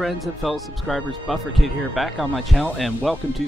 Friends and fellow subscribers. Bufferkid here, back on my channel, and welcome to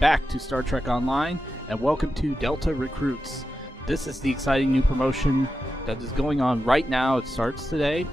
back to Star Trek Online, and welcome to Delta Recruits. This is the exciting new promotion that is going on right now. It starts today,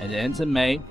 and it ends in May.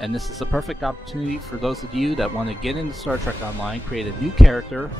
And this is a perfect opportunity for those of you that want to get into Star Trek Online, create a new character,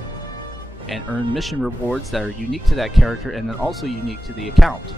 and earn mission rewards that are unique to that character and then also unique to the account.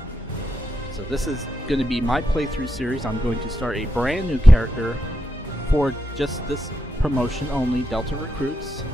So this is going to be my playthrough series. I'm going to start a brand new character for just this promotion only, Delta Recruits.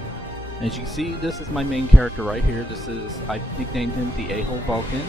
As you can see, this is my main character right here. This is, I nicknamed him the A-Hole Vulcan.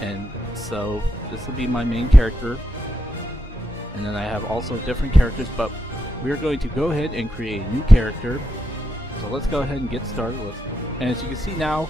And so this will be my main character. And then I have also different characters, but we're going to go ahead and create a new character. So let's go ahead and get started. Let's, and as you can see now,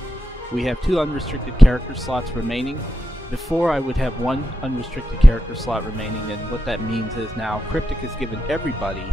we have two unrestricted character slots remaining. Before I would have one unrestricted character slot remaining, and what that means is now Cryptic has given everybody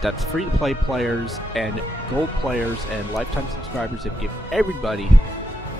that's free to play players and gold players and lifetime subscribers have given everybody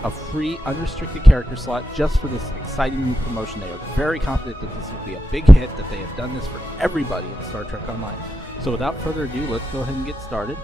a free unrestricted character slot just for this exciting new promotion. They are very confident that this will be a big hit, that they have done this for everybody in Star Trek Online. So without further ado, let's go ahead and get started.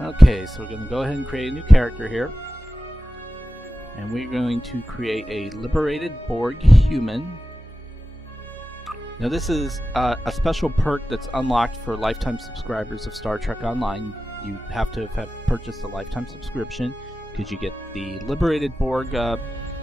Okay, so we're going to go ahead and create a new character here and we're going to create a liberated Borg human. Now this is uh, a special perk that's unlocked for lifetime subscribers of Star Trek Online. You have to have purchased a lifetime subscription because you get the liberated Borg. Uh,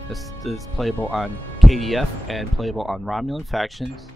this is playable on KDF and playable on Romulan factions.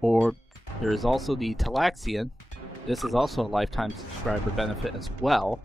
Or there is also the Talaxian. This is also a lifetime subscriber benefit as well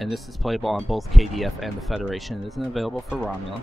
and this is playable on both KDF and the Federation. It isn't available for Romulan.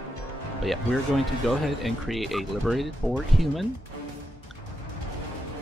But yeah, we're going to go ahead and create a liberated Borg human.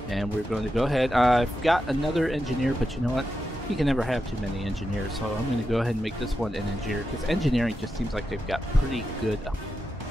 And we're going to go ahead. I've got another engineer, but you know what? You can never have too many engineers, so I'm going to go ahead and make this one an engineer, because engineering just seems like they've got pretty good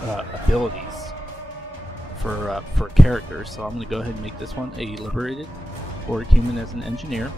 uh, abilities for uh, for characters. So I'm going to go ahead and make this one a liberated Borg human as an engineer.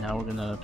Now we're going to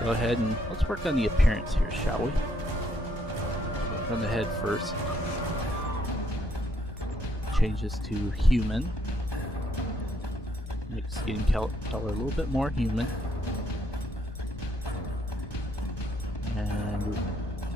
go ahead and let's work on the appearance here, shall we? Work on the head first. Change this to human. Make skin color a little bit more human. And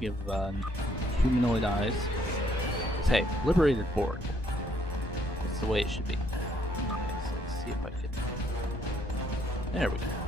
give uh, humanoid eyes. Say, liberated Borg. That's the way it should be. Okay, so let's see if I can. There we go.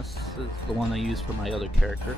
This is the one I used for my other character.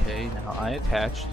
Okay, now I attached.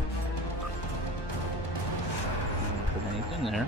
Put anything there.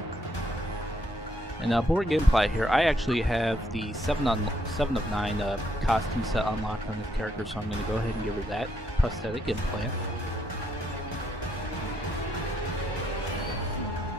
And uh, Borg implant here, I actually have the 7 on 7 of 9 uh, costume set unlocked on this character, so I'm going to go ahead and give her that prosthetic implant.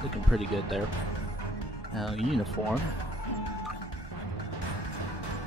Looking pretty good there. Now, uniform.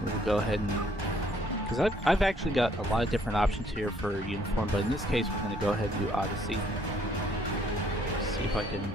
We'll go ahead and because I've, I've actually got a lot of different options here for uniform, but in this case we're going to go ahead and do Odyssey. See if I can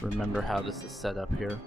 remember how this is set up here.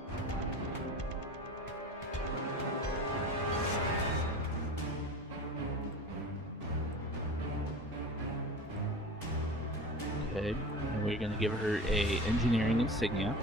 Okay, and we're going to give her a engineering insignia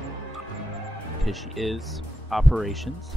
because she is operations.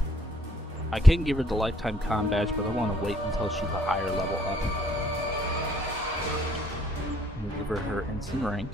I can't give her the lifetime com badge, but I want to wait until she's a higher level up. We'll give her her ensign rank.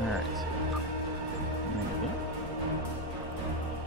Alright.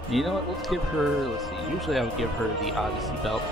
You know what, let's give her, let's see, usually I would give her the Odyssey belt.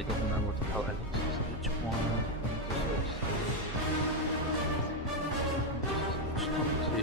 I don't remember what the hell I think each one. This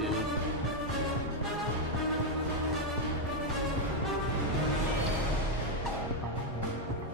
is.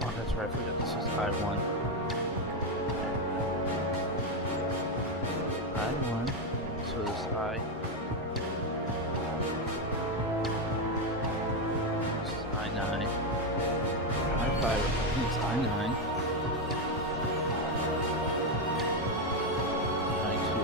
Oh, right, I this is I1. I1, so this I. This is I9 pirate. nine, I2.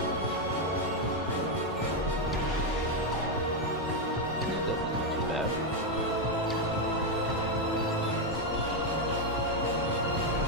not too bad.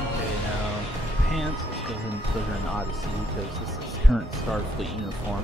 Okay, now pants. Goes Odyssey because this is current Starfleet uniform.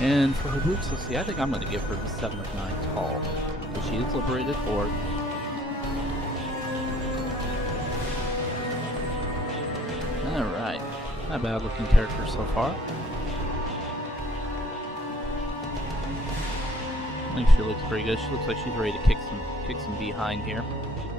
And for her boots, let's see, I think I'm going to give her the 7 of 9 tall. But she is liberated for Alright. Not a bad looking character so far. I think she looks pretty good. She looks like she's ready to kick some kick some behind here.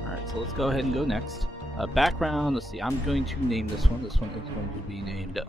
Alright, so let's go ahead and go next. Uh, background, let's see, I'm going to name this one. This one is going to be named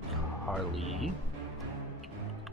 Harley.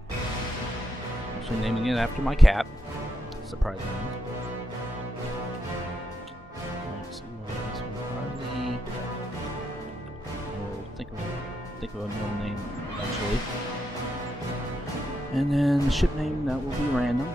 Actually naming it after my cat. Surprisingly. Alright, so. We'll think of think of a middle name eventually. And then the ship name that will be random.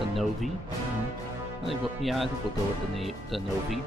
The Novi. Mm-hmm. I think we'll, yeah, I think we'll go with the name the Novi.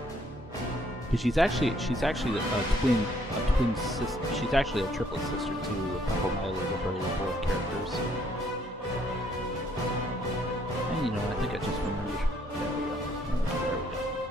Because she's actually she's actually a twin a twin sister. She's actually a triplet sister to a couple of my Liberty characters.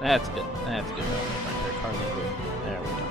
That's good. That's good. Right there, Carly. There we go.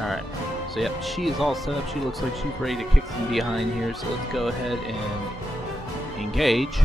Alright. So yep, she is all set up. She looks like she's ready to kick some behind here. So let's go ahead and engage.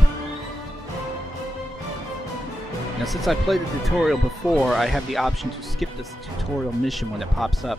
Now since I played the tutorial before, I have the option to skip this tutorial mission when it pops up.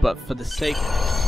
But for the sake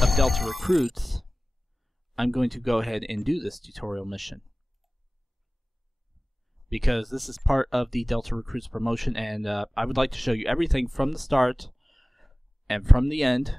of Delta Recruits, I'm going to go ahead and do this tutorial mission. Because this is part of the Delta Recruits promotion and uh, I would like to show you everything from the start and from the end.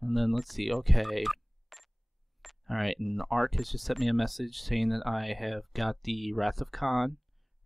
And then let's see, okay. Alright, and ARC has just sent me a message saying that I have got the Wrath of Khan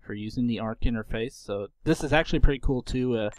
for using the ARC interface. So this is actually pretty cool too. Uh,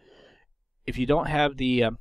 if you don't have the uh,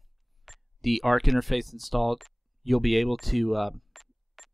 the ARC interface installed, you'll be able to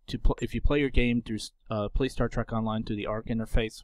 to if you play your game through uh, play Star Trek Online through the ARC interface.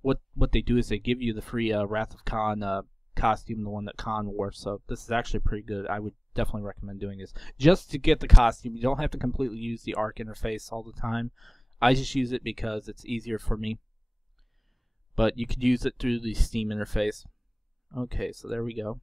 What what they do is they give you the free uh, Wrath of Khan uh, costume, the one that Khan wore. So this is actually pretty good. I would definitely recommend doing this just to get the costume. You don't have to completely use the ARC interface all the time. I just use it because it's easier for me but you could use it through the Steam interface. Okay, so there we go.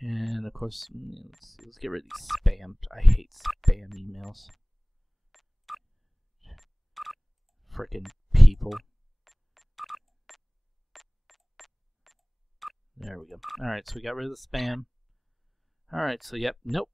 And of course, mm, let's, let's get rid of these spam. I hate spam emails. Freaking people. There we go. Alright, so we got rid of the spam. Alright, so yep, nope.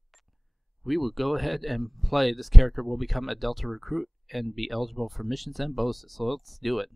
We will go ahead and play. This character will become a Delta recruit and be eligible for missions and bonuses. So let's do it.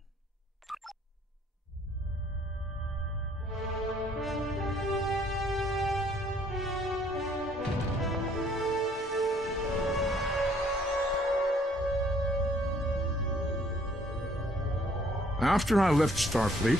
After I left Starfleet,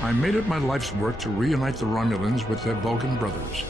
I made it my life's work to reunite the Romulans with their Vulcan brothers.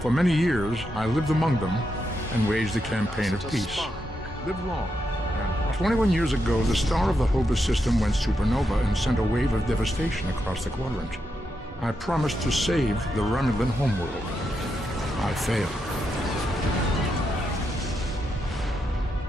For many years, I lived among them and waged a campaign of peace. Live long. 21 years ago, the star of the Hobus system went supernova and sent a wave of devastation across the quadrant. I promised to save the Romulan homeworld. I failed.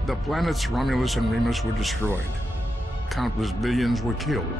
The planets Romulus and Remus were destroyed countless billions were killed.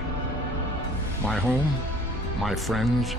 My home, my friends,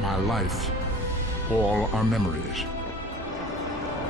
my life, all are memories.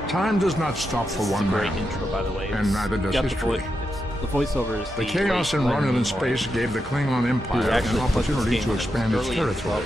Time does not stop for one great man, intro, by the way. and neither does the history. vo- the voiceover is The chaos in Romulan space gave the Klingon Empire an opportunity to expand its territory.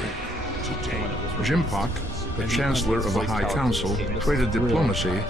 Jim J'mpok, the Chancellor of the High Council, traded diplomacy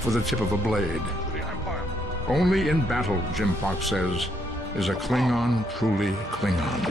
for the tip of a blade. Only in battle, Jim J'mpok says, is a Klingon truly Klingon.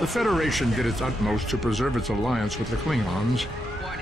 The Federation did its utmost to preserve its alliance with the Klingons,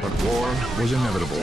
but war was inevitable.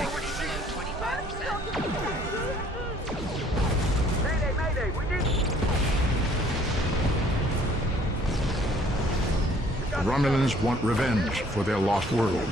The Romulans want revenge for their lost world.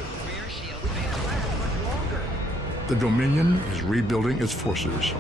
The Dominion is rebuilding its forces.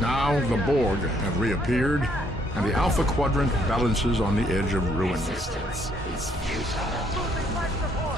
Now the Borg have reappeared, and the Alpha Quadrant balances on the edge of ruin. Resistance is futile.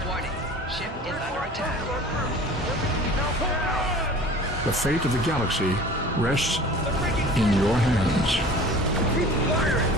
Warning, ship is under attack. The fate of the galaxy rests in your hands. Keep firing!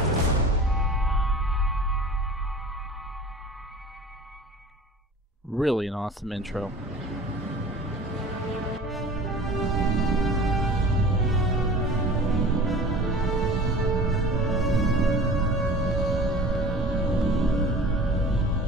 Really an awesome intro.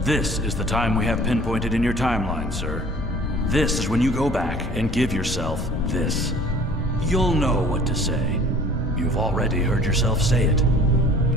This is the time we have pinpointed in your timeline, sir. This is when you go back and give yourself this. You'll know what to say. You've already heard yourself say it.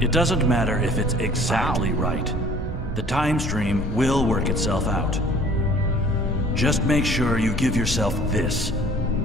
It doesn't matter if it's exactly right. The time stream will work itself out. Just make sure you give yourself this.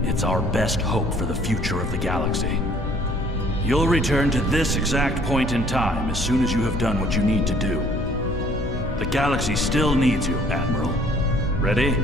It's our best hope for the future of the galaxy. You'll return to this exact point in time as soon as you have done what you need to do. The galaxy still needs you, Admiral. Ready?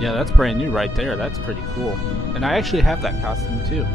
Yeah, that's brand new right there. That's pretty cool. And I actually have that costume too.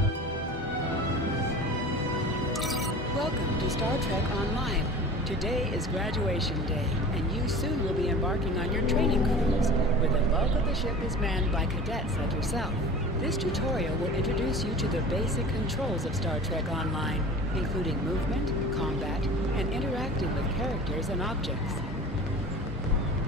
Welcome to Star Trek Online. Today is graduation day, and you soon will be embarking on your training cruise, where the bulk of the ship is manned by cadets like yourself. This tutorial will introduce you to the basic controls of Star Trek Online, including movement, combat, and interacting with characters and objects.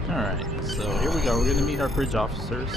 Alright, so here we go. We're going to meet our bridge officers.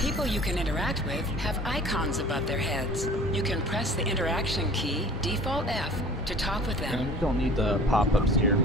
People you can interact with have icons above their heads. You can press the interaction key, default F, to talk with them. And we don't need the pop-ups here.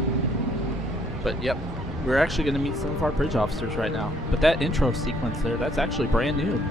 But yep, we're actually going to meet some of our bridge officers right now. But that intro sequence there, that's actually brand new.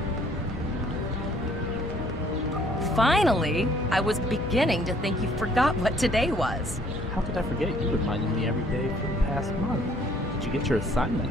Finally, I was beginning to think you forgot what today was. How could I forget? You reminded me every day for the past month. Did you get your assignment?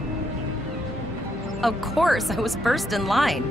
Of course, I was first in line.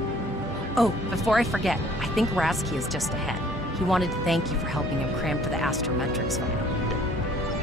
Oh, before I forget, I think Rasky is just ahead. He wanted to thank you for helping him cram for the astrometrics final.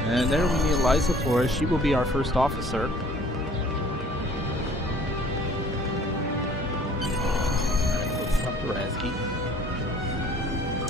And there we meet Elisa Flores. She will be our first officer.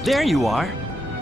There you are.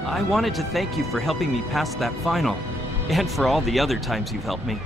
I wanted to thank you for helping me pass that final, and for all the other times you've helped me.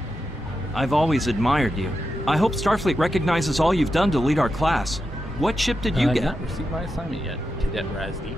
I've always admired you. I hope Starfleet recognizes all you've done to lead our class. What ship did you Uh, get? I have not received my assignment yet, Cadet Rasky.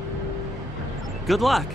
Good luck.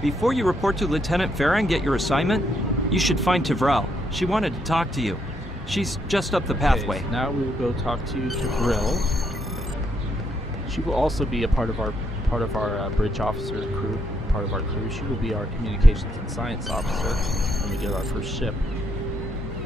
Before you report to Lieutenant Farah and get your assignment, you should find Tavrel. She wanted to talk to you. She's just up the pathway. So now we will go talk to Jabril. She will also be a part of our part of our uh, bridge officer crew. Part of our crew. She will be our communications and science officer when we get our first ship.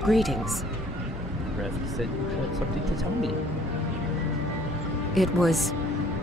Greetings. Rasky said you had something to tell me. It was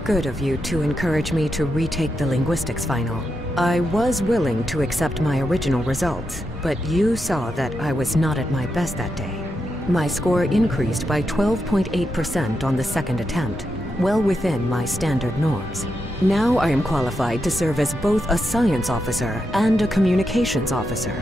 good of you to encourage me to retake the linguistics final. I was willing to accept my original results, but you saw that I was not at my best that day. My score increased by 12.8% on the second attempt, well within my standard norms. Now I am qualified to serve as both a science officer and a communications officer.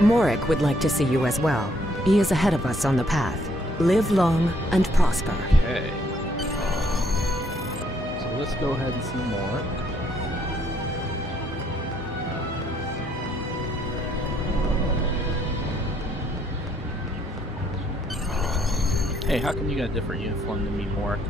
Morik would like to see you as well. He is ahead of us on the path. Live long and prosper. Okay. Uh, so let's go ahead and see more. Hey, how come you got a different uniform than me, Morik?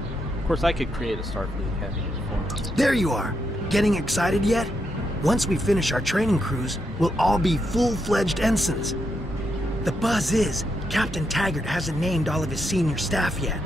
Of course, I could create a Starfleet uniform. There you are. Getting excited yet? Once we finish our training cruise, we'll all be full-fledged ensigns. The buzz is, Captain Taggart hasn't named all of his senior staff yet.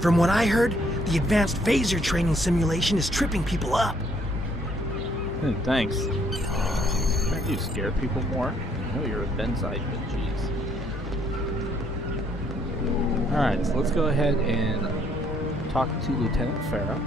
From what I heard, the advanced phaser training simulation is tripping people up. Hmm, Thanks. Trying you scare people more. I know you're a Benzite, but jeez. Alright, so let's go ahead and talk to Lieutenant Farah.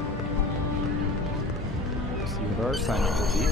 See what our assignment will be.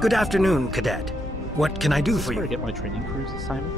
Good afternoon, Cadet. What can I do for where I you? get my training cruise assignment?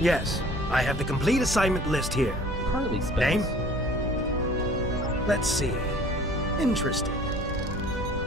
Yes, I have the complete assignment list here. Spence. Name? Let's see. Interesting.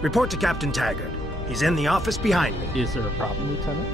Report to Captain Taggart. He's in the office behind me. Is there a problem, Lieutenant?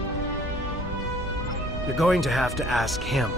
You're going to have to ask him.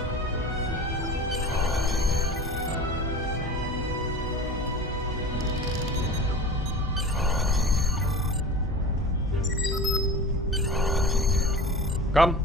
Come.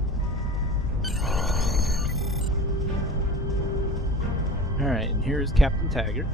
Alright, and here's Captain Taggart.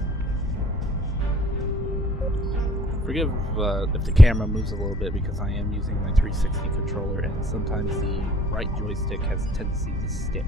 Forgive uh, if the camera moves a little bit because I am using my 360 controller and sometimes the right joystick has a tendency to stick.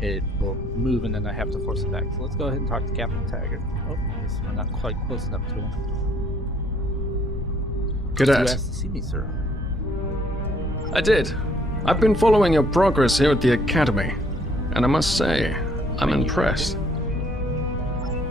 It will move and then I have to force it back. So let's go ahead and talk to Captain Taggart. Oh, yes, I'm not quite close enough to him. You Cadet. asked to see me, sir. I did. I've been following your progress here at the Academy, and I must say, I'm impressed.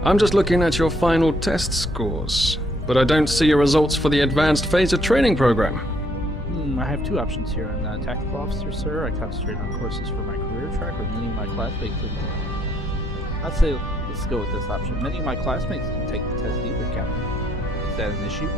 I'm just looking at your final test scores, but I don't see your results for the Advanced Phaser Training Program. Hmm, I have two options here. I'm not a tactical officer, sir. I concentrate on courses for my career track or meeting my classmates. I'd say let's go with this option. Many of my classmates didn't take the test either, Captain. Is that an issue?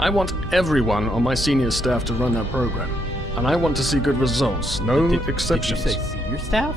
I want everyone on my senior staff to run that program, and I want to see good results, no Did, exceptions. Did you say senior staff?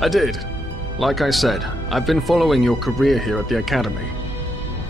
I did. Like I said, I've been following your career here at the Academy.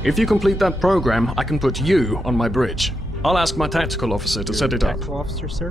If you complete that program, I can put you on my bridge. I'll ask my tactical officer to You're set it up. Tactical officer, sir?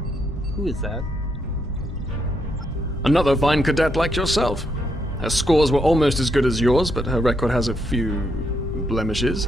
Who is that? Another fine cadet like yourself. Her scores were almost as good as yours, but her record has a few blemishes.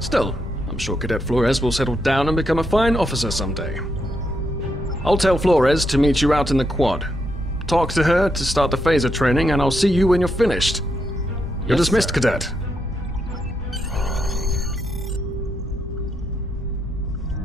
Still, I'm sure Cadet Flores will settle down and become a fine officer someday. I'll tell Flores to meet you out in the quad. Talk to her to start the phaser training, and I'll see you when you're finished. You're Yes, dismissed, sir. Cadet.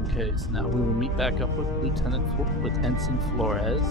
Okay, so now we will meet back up with Lieutenant Flo- with Ensign Flores,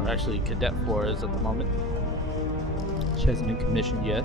or actually Cadet Flores at the moment. She hasn't been commissioned yet.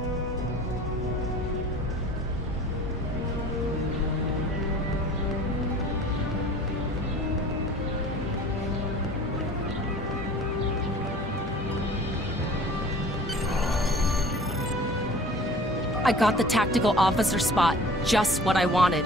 I got the tactical officer spot. Just what I wanted.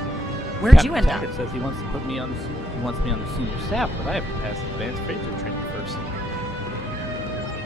Where'd Captain you end up? Taggart says he wants to put me on. The, he wants me on the senior staff, but I have to pass advanced phaser training first.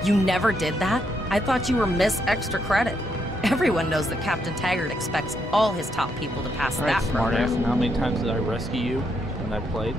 You never did that? I thought you were Miss Extra Credit. Everyone knows that Captain Taggart expects all his top people to pass All right, that program. smartass. And how many times did I rescue you when I played?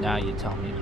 Now you tell me.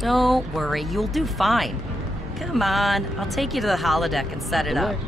Don't worry, you'll do fine. Come on, I'll take you to the holodeck and set it Go up. away.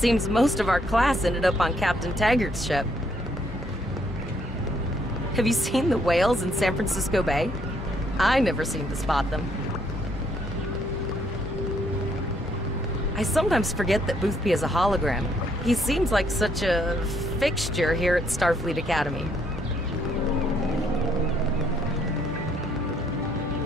Seems most of our class ended up on Captain Taggart's ship. Have you seen the whales in San Francisco Bay? I never seem to spot them. I sometimes forget that Boothby is a hologram. He seems like such a fixture here at Starfleet Academy.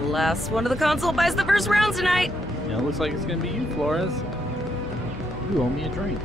Last one of the console buys the first round tonight. Know, looks like it's gonna be you, Flores. You owe me a drink.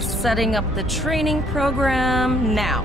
Setting up the training program now.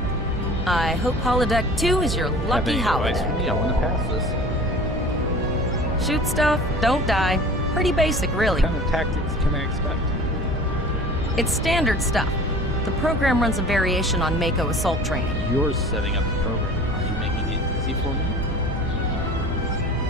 I hope holodeck 2 is your lucky any advice for holodeck. me? I want to pass this. Shoot stuff, don't die. Pretty basic, really. What kind of tactics can I expect? It's standard stuff. The program runs a variation on Mako assault training. You're setting up the program.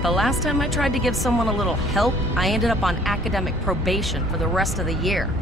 The last time I tried to give someone a little help, I ended up on academic probation for the rest of the year.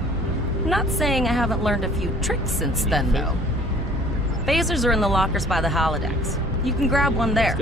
Not saying I haven't learned a few tricks since then, though. Phasers are in the lockers by the holodecks. You can grab one there.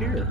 Here?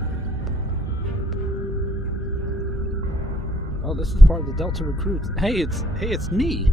Oh, this is part of the Delta recruits. Hey, it's hey, it's me.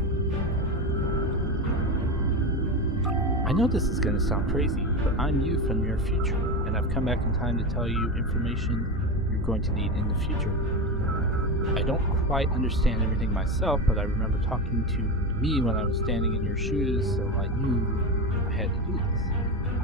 I know this is gonna sound crazy, but I'm you from your future, and I've come back in time to tell you information you're going to need in the future. I don't quite understand everything myself, but I remember talking to me when I was standing in your shoes, so I knew I had to do this.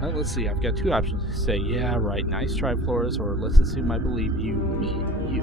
Now, let's see, I've got two options say, yeah, right, nice try, Flores, or let's assume I believe you, me, you.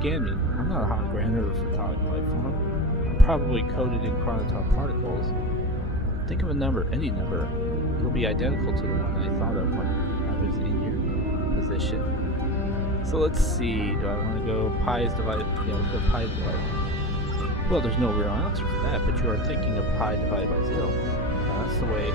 Scan me. I'm not a hologram or a photonic life form. I'm probably coded in chronoton particles. Think of a number, any number. It'll be identical to the one I thought of when I was in your position. So let's see, do I want to go pi is divided, yeah, let's go pi is divided. Well, there's no real answer for that, but you are thinking of pi divided by zero. That's the way,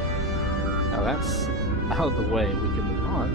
now that's out of the way, we can move on.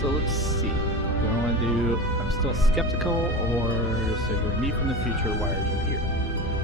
So let's see, do I want to do, I'm still skeptical, or, so you're me from the future, why are you here?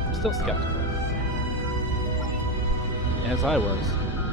I'm still skeptical. As I was,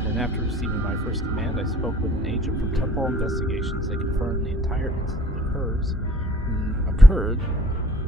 and after receiving my first command, I spoke with an agent from Temporal Investigations. They confirmed the entire incident occurs mm, occurred,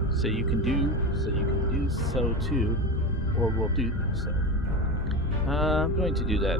so you can do so you can do so too, or will do so. Uh, I'm going to do that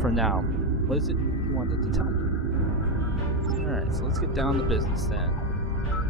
for now. What is it you wanted to tell me? Alright, so let's get down to business then.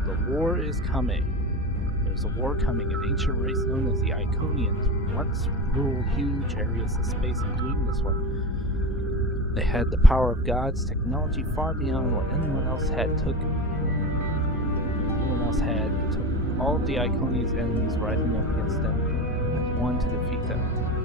The war is coming. There's a war coming. An ancient race known as the Iconians once ruled huge areas of space, including this one. They had the power of gods, technology far beyond what anyone else had. Took anyone else had. Took all of the Iconians' enemies rising up against them as one to defeat them.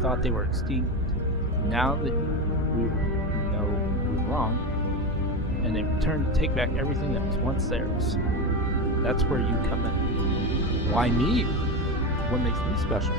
Thought they were extinct. Now that we know we were wrong, and they return to take back everything that was once theirs. That's where you come in. Why me? What makes me special?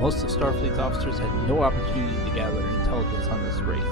Most of Starfleet's officers had no opportunity to gather intelligence on this race,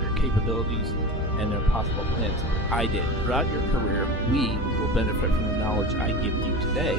their capabilities, and their possible plans. I did. Throughout your career, we will benefit from the knowledge I give you today.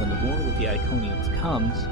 When the war with the Iconians comes,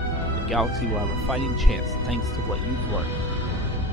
galaxy will have a fighting chance thanks to what you've learned.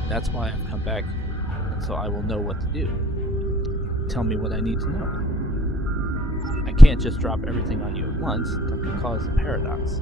That's why I've come back, and so I will know what to do. Tell me what I need to know. I can't just drop everything on you at once, that could cause a paradox.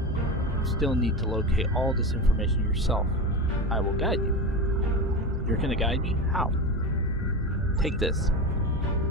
You still need to locate all this information yourself. I will guide you. You're gonna guide me? How? Take this.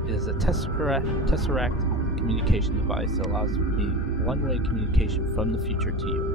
It is a tesseract, tesseract communication device that allows me one-way communication from the future to you.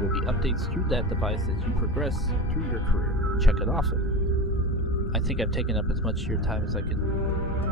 Will be updates through that device as you progress through your career. Check it often. I think I've taken up as much of your time as I can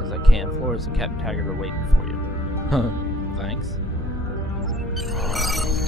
as I can. Flores and Captain Taggart are waiting for you. Thanks.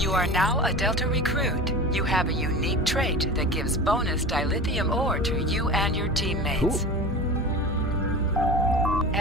You are now a Delta recruit. You have a unique trait that gives bonus dilithium ore to you and your teammates. Cool.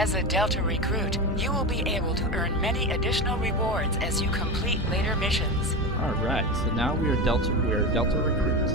As a Delta recruit, you will be able to earn many additional rewards as you complete later missions. Alright, so now we are Delta we are Delta recruits.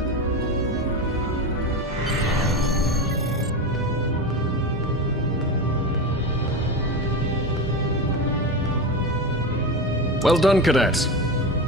Well done, cadets.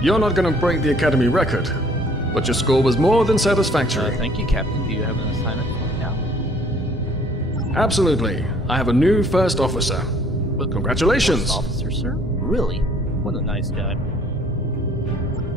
You're not going to break the Academy record, but your score was more than Uh, satisfactory. thank you, Captain. Do you have an assignment for me now? Absolutely. I have a new first officer. Congratulations. First officer, sir? Really? What a nice guy.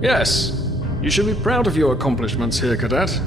Yes, you should be proud of your accomplishments here, cadet.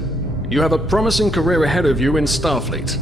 You have a promising career ahead of you in Starfleet.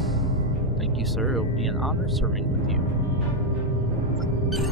Thank you, sir. It will be an honor serving with you.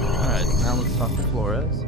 Alright, now let's talk to Flores.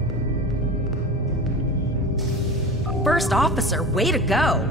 First officer, way to go!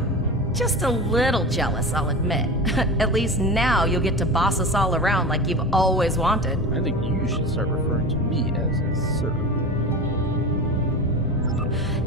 Just a little jealous, I'll admit. At least now you'll get to boss us all around like you've always wanted. I think you should start referring to me as a sir.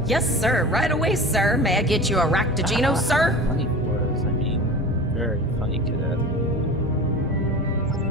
Yes, sir. Right away, sir. May I get you a Raktajino, ah, sir? Funny Flores, I mean, very funny cadet.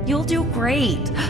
You'll do great.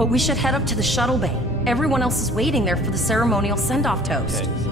But we should head up to the shuttle bay. Everyone else is waiting there for the ceremonial send-off toast. Okay, so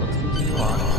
let's continue on.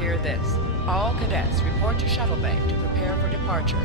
hear this. All cadets report to shuttle bay to prepare for departure.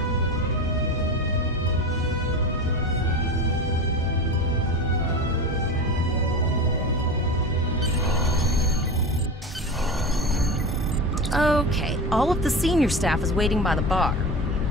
Okay, all of the senior staff is waiting by the bar.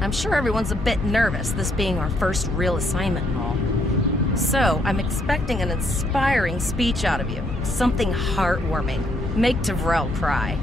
I'm sure everyone's a bit nervous, this being our first real assignment and all. So, I'm expecting an inspiring speech out of you. Something heartwarming. Make Tavrel cry.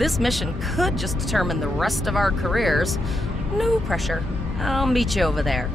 This mission could just determine the rest of our careers. No pressure. I'll meet you over there.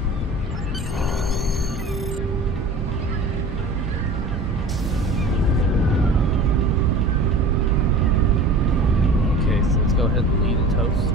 Okay, so let's go ahead and lead a toast.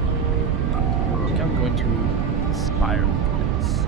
I think I'm going to inspire this.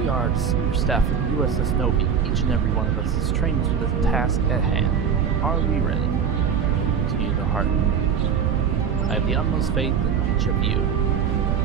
We are the senior staff of USS Novi. Each and every one of us is trained to the task at hand. Are we ready? Continue the heart. I have the utmost faith in each of you.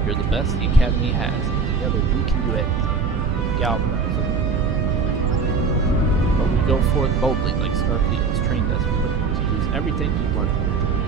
You're the best the Academy has, and together we can do anything. Galvanize it. But we go forth boldly like Starfleet has trained us to use everything we learn.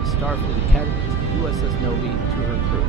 The Starfleet Academy to the USS Novi to her crew.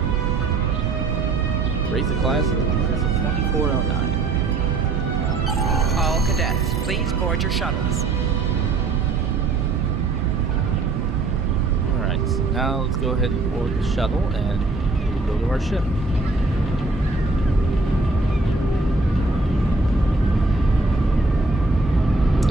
Raise the glass of the class of 2409. All cadets, please board your shuttles. Now let's go ahead and board the shuttle and go to our ship.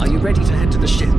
Are you ready to head to the ship?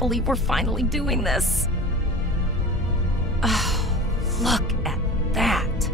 Believe we're finally doing this. Oh, look at that.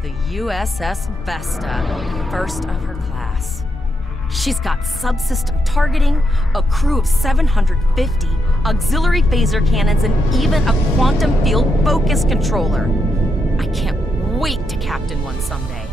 The USS Vesta, first of her class. She's got subsystem targeting, a crew of 750, auxiliary phaser cannons, and even a quantum field focus controller. I can't wait to captain one someday.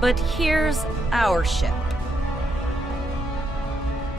But here's our ship.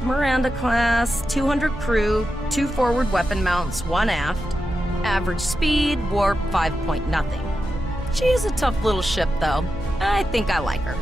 Miranda class, 200 crew, two forward weapon mounts, one aft. Average speed, warp 5 point nothing. She's a tough little ship, though. I think I like her.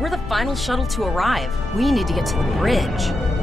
We're the final shuttle to arrive. We need to get to the bridge.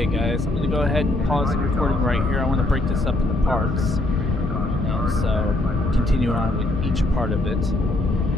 Okay, guys, I'm going to go ahead and pause the recording right here. I want to break this up into parts. And so, continue on with each part of it.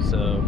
So,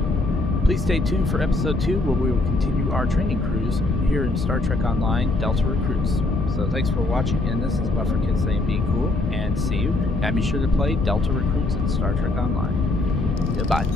please stay tuned for episode 2 where we will continue our training cruise here in Star Trek Online Delta Recruits. So, thanks for watching, and this is Bufferkid saying be cool, and see you. And be sure to play Delta Recruits in Star Trek Online. Goodbye.